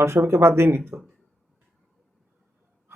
আমার সবাইকে বাদ দিয়ে নিত।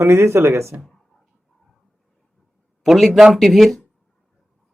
নিজেই চলে গেছে। পল্লিগ্রাম টিভির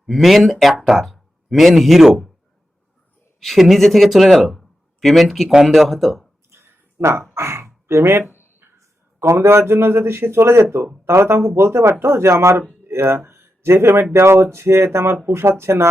মেন অ্যাক্টার মেন হিরো সে নিজে থেকে চলে গেল? পেমেন্ট কি কম দেওয়া হতো? না পেমেন্ট কম দেওয়ার জন্য যদি সে চলে যেত তাহলে তো আমাকে বলতে পারতো যে আমার যে পেমেন্ট দেওয়া হচ্ছে এতে আমার পোষাচ্ছে না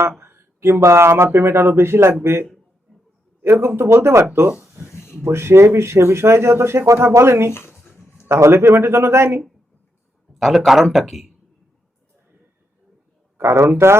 কিংবা আমার পেমেন্ট আরও বেশি লাগবে। এরকম তো বলতে পারতো। সে সে বিষয়ে যেহেতু সে কথা বলেনি তাহলে পেমেন্টের জন্য যায়নি। তাহলে কারণটা কি? কারণটা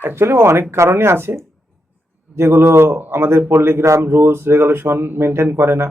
অ্যাকচুয়ালি অনেক কারণই আছে যেগুলো আমাদের পল্লীগ্রাম রুলস রেগুলেশন মেনটেন করে না।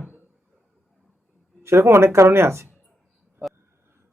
সেরকম অনেক কারণই আছে।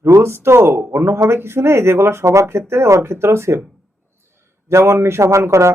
রুলস তো অন্যভাবে কিছু নেই যেগুলো সবার ক্ষেত্রে ওর ক্ষেত্রেও সেম যেমন নিশাভান করা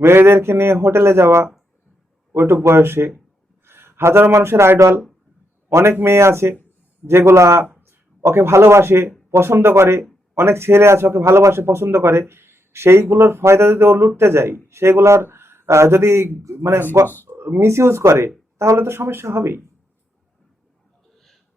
মেয়েদেরকে নিয়ে হোটেলে যাওয়া ওইটুক বয়সে। হাজারো মানুষের আইডল অনেক মেয়ে আছে যেগুলা ওকে ভালোবাসে পছন্দ করে অনেক ছেলে আছে ওকে ভালোবাসে পছন্দ করে। সেইগুলোর ফয়দা যদি ও লুটতে যায় সেগুলার আহ, যদি মানে মিস ইউজ করে তাহলে তো সমস্যা হবেই।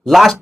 লাস্ট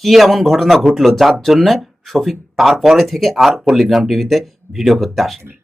কি এমন ঘটনা ঘটলো যার জন্য শফিক তারপরে থেকে আর পল্লিগ্রাম টিভিতে ভিডিও করতে আসেনি?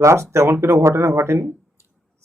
লাস্ট তেমন কোনো ঘটনা ঘটেনি।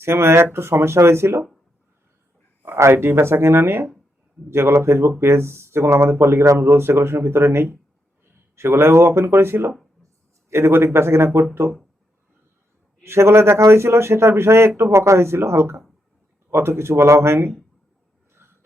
সেম একটু সমস্যা হয়েছিল। আইডি বেচা কেনা নিয়ে, যেগুলো ফেসবুক পেজ যেগুলো আমাদের পলিগ্রাম রুলস রেগুলেশনের ভিতরে নেই। সেগুলোই ও ওপেন করেছিল। এদিক ওদিক বেচা কেনা করতো। সেগুলো দেখা হয়েছিল, সেটার বিষয়ে একটু বকা হয়েছিল, হালকা। অত কিছু বলাও হয়নি।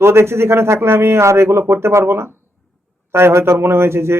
তো দেখছি যেখানে থাকলে আমি আর এগুলো করতে পারব না। তাই হয়তো মনে হয়েছে যে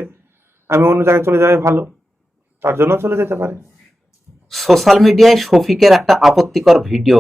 আমি অন্য জায়গায় চলে যাওয়াই ভালো। তার জন্য চলে যেতে পারে। সোশ্যাল মিডিয়ায় শফিকের একটা আপত্তিকর ভিডিও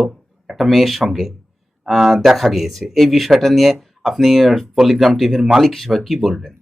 একটা মেয়ের সঙ্গে দেখা গিয়েছে। এই বিষয়টা নিয়ে আপনি পলিগ্রাম টিভির মালিক হিসেবে কি বলবেন?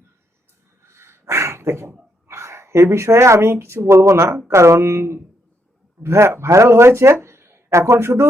দেখুন, এই বিষয়ে আমি কিছু বলব না, কারণ ভাইরাল হয়েছে। এখন শুধু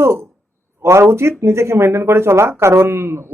ওর উচিত নিজেকে মেনটেন করে চলা, কারণ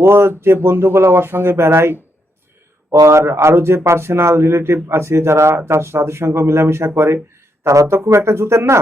ও যে বন্ধুগুলো ওর সঙ্গে বেড়ায়, ওর আরও যে পার্সোনাল রিলেটিভ আছে যারা তাদের সঙ্গে মেলামেশা করে তারা তো খুব একটা জুতেন না।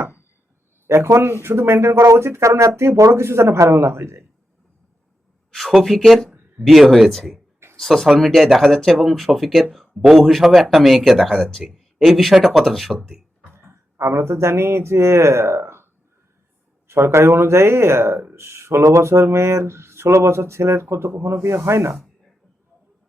এখন শুধু মেনটেন করা উচিত কারণ এর থেকে বড় কিছু যেন ভাইরাল না হয়ে যায়। শফিকের বিয়ে হয়েছে। সোশ্যাল মিডিয়ায় দেখা যাচ্ছে এবং শফিকের বউ হিসাবে একটা মেয়েকে দেখা যাচ্ছে। এই বিষয়টা কতটা সত্যি? আমরা তো জানি যে সরকারি অনুযায়ী ষোলো বছর মেয়ের ষোলো বছর ছেলের কত কখনো বিয়ে হয় না।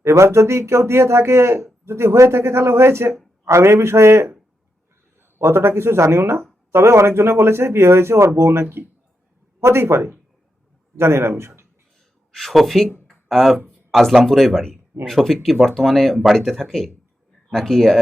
এবার যদি কেউ দিয়ে থাকে যদি হয়ে থাকে তাহলে হয়েছে। আমি এই বিষয়ে অতটা কিছু জানিও না। তবে অনেকজনে বলেছে বিয়ে হয়েছে ওর বউ নাকি। হতেই পারে। জানি না আমি সঠিক। শফিক আহ, আজলামপুরেই বাড়ি। শফিক কি বর্তমানে বাড়িতে থাকে? নাকি আহ,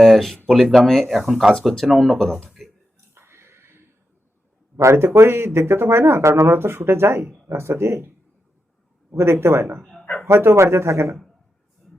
পল্লিগ্রামে এখন কাজ করছে না অন্য কোথাও থাকে? বাড়িতে কই দেখতে তো পাই না কারণ আমরা তো শুটে যাই রাস্তা দিয়ে। ওকে দেখতে পাই না। হয়তো বাড়িতে থাকে না।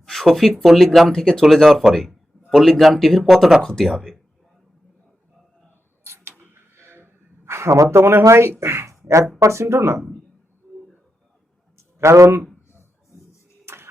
শফিক পল্লিগ্রাম থেকে চলে যাওয়ার পরে পল্লিগ্রাম টিভির কতটা ক্ষতি হবে? আমার তো মনে হয় এক পার্সেন্টও না। কারণ,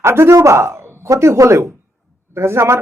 আর যদিও বা ক্ষতি হলেও, দেখা যাচ্ছে আমার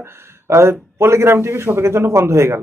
পলিগ্রাম টিভি সবাইকের জন্য বন্ধ হয়ে গেল।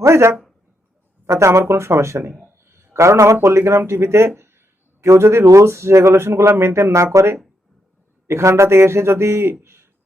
হয়ে যাক, তাতে আমার কোনো সমস্যা নেই। কারণ আমার পল্লিগ্রাম টিভিতে কেউ যদি রুলস রেগুলেশনগুলো মেনটেন না করে, এখানটাতে এসে যদি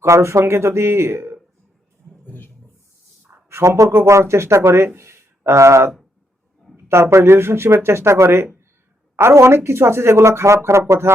কারোর সঙ্গে যদি সম্পর্ক করার চেষ্টা করে তারপরে রিলেশনশিপের চেষ্টা করে। আরও অনেক কিছু আছে যেগুলো খারাপ খারাপ কথা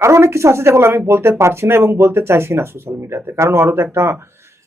আরও অনেক কিছু আছে যেগুলো আমি বলতে পারছি না এবং বলতে চাইছি না সোশ্যাল মিডিয়াতে কারণ ওরও তো একটা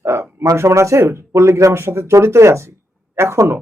আহ, মান সম্মান আছে পল্লীগ্রামের সাথে জড়িতই আছি এখনও।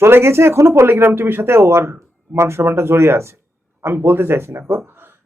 চলে গেছে এখনও পল্লীগ্রাম টিভির সাথে ও আর মান সম্মানটা জড়িয়ে আছে। আমি বলতে চাইছি না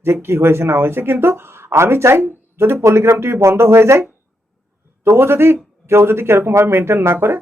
যে কি হয়েছে না হয়েছে কিন্তু আমি চাই যদি পল্লীগ্রাম টিভি বন্ধ হয়ে যায় তবুও যদি কেউ যদি কীরকম ভাবে মেনটেন না করে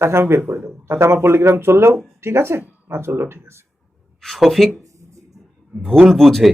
তাকে আমি বের করে দেবো। তাতে আমার পল্লীগ্রাম চললেও ঠিক আছে না চললেও ঠিক আছে। শফিক ভুল বুঝে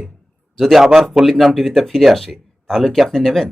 যদি আবার পল্লিগ্রাম টিভিতে ফিরে আসে তাহলে কি আপনি নেবেন?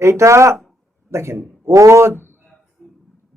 এইটা দেখেন ও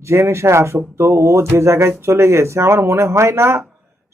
যে নেশায় আসক্ত ও যে জায়গায় চলে গেছে আমার মনে হয় না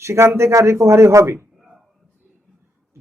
সেখান থেকে আর রিকভারি হবে।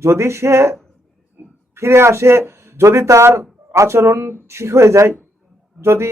যদি সে ফিরে আসে যদি তার আচরণ ঠিক হয়ে যায় যদি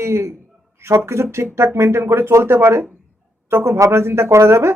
সবকিছু ঠিকঠাক মেনটেন করে চলতে পারে, তখন ভাবনা চিন্তা করা যাবে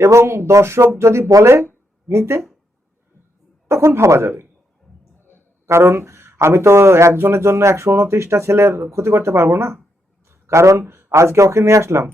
এবং দর্শক যদি বলে নিতে, তখন ভাবা যাবে। কারণ আমি তো একজনের জন্য একশো উনত্রিশটা ছেলের ক্ষতি করতে পারব না। কারণ আজকে ওকে নিয়ে আসলাম,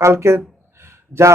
কালকে যা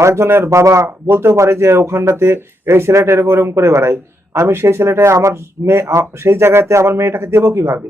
আরেকজনের বাবা বলতেও পারে যে ওখানটাতে এই ছেলেটা এরকম এরকম করে বেড়াই আমি সেই ছেলেটায় আমার মেয়ে সেই জায়গাতে আমার মেয়েটাকে দেবো কীভাবে?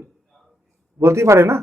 বলতেই পারে না।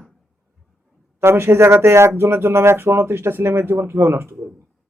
তো আমি সেই জায়গাতে একজনের জন্য আমি একশো উনত্রিশটা ছেলে মেয়ের জীবন কীভাবে নষ্ট করব?